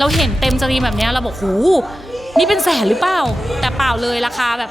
เราเห็นเต็มสตรีมแบบเนี้ยเราบอกหูนี่เป็นแสนหรือเปล่า แต่เปล่าเลยราคาแบบ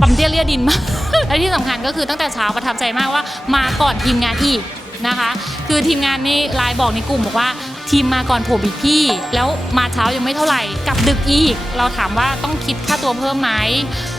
ปั๊มเตี้ยเลียดินมาก และที่สำคัญก็คือตั้งแต่เช้าประทับใจมากว่ามาก่อนทีมงานอีกนะคะ คือทีมงานนี่ไลน์บอกในกลุ่มบอกว่าทีมมาก่อนผมอีกพี่ แล้วมาเช้ายังไม่เท่าไหร่กลับดึกอีก เราถามว่าต้องคิดค่าตัวเพิ่มไหม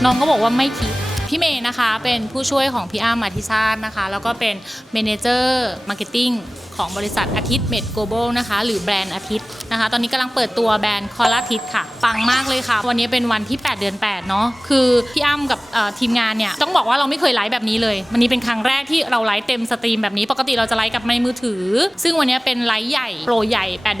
น้องก็บอกว่าไม่คิด พี่เมย์นะคะเป็นผู้ช่วยของพี่อ้ามาทิชาตินะคะ แล้วก็เป็นเมเนเจอร์มาร์เก็ตติ้ง ของบริษัทอาทิตย์เมดโกลบอลนะคะหรือแบรนด์อาทิตย์นะคะ ตอนนี้กำลังเปิดตัวแบรนด์คอลลาทิตค่ะ ปังมากเลยค่ะ วันนี้เป็นวันที่ 8 เดือน 8 เนาะคือพี่อ้ำกับทีมงานเนี่ยต้องบอกว่าเราไม่เคยไลฟ์แบบนี้เลย วันนี้เป็นครั้งแรกที่เราไลฟ์เต็มสตรีมแบบนี้ปกติเราจะไลฟ์กับในมือถือ ซึ่งวันนี้เป็นไลฟ์ใหญ่โปรใหญ่ 8 เ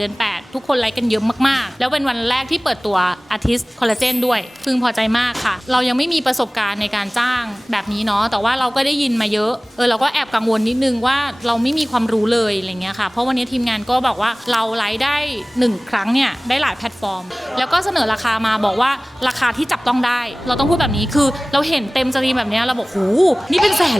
ดือน 8 ทุกคนไลฟ์กันเยอะมากๆ แล้วเป็นวันแรกที่เปิดตัวอาทิตย์คอลลาเจนด้วยพึงพอใจมากค่ะ เรายังไม่มีประสบการณ์ในการจ้างแบบนี้เนาะแต่ว่าเราก็ได้ยินมาเยอะเออเราก็แอบกังวลนิดนึงว่าเราไม่มีความรู้เลยอะไรเงี้ยค่ะ เพราะวันนี้ทีมงานก็บอกว่าเราไลฟ์ได้หนึ่งครั้งเนี่ยได้หลายแพลตฟอร์ม แล้วก็เสนอราคามาบอกว่าราคาที่จับต้องได้ เราต้องพูดแบบนี้คือเราเห็นเต็มสตรีมแบบเนี้ยเราบอกหูนี่เป็นแสน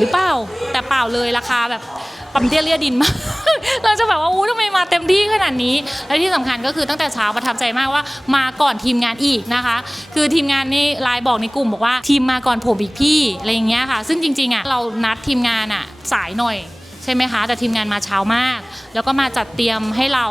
หรือเปล่า แต่เปล่าเลยราคาแบบปั๊มเตี้ยเลียดินมาก เราจะแบบว่าอู้ทำไมมาเต็มที่ขนาดนี้ และที่สำคัญก็คือตั้งแต่เช้าประทับใจมากว่ามาก่อนทีมงานอีกนะคะ คือทีมงานนี่ไลน์บอกในกลุ่มบอกว่าทีมมาก่อนผมอีกพี่อะไรอย่างเงี้ยค่ะ ซึ่งจริงๆอะเรานัดทีมงานอะสายหน่อย ใช่ไหมคะ แต่ทีมงานมาเช้ามาก แล้วก็มาจัดเตรียมให้เรา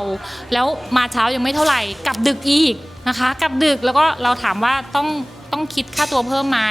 แล้วมาเช้ายังไม่เท่าไหร่กลับดึกอีกนะคะกลับดึกแล้วก็เราถามว่าต้องต้องคิดค่าตัวเพิ่มไหม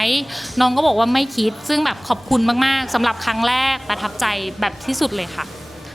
น้องก็บอกว่าไม่คิด ซึ่งแบบขอบคุณมากๆสำหรับครั้งแรกประทับใจแบบที่สุดเลยค่ะ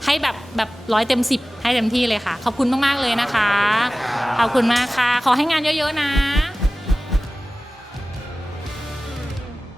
ให้แบบแบบร้อยเต็มสิบให้เต็มที่เลยค่ะ ขอบคุณมากๆเลยนะคะขอบคุณมากค่ะ ขอให้งานเยอะๆนะ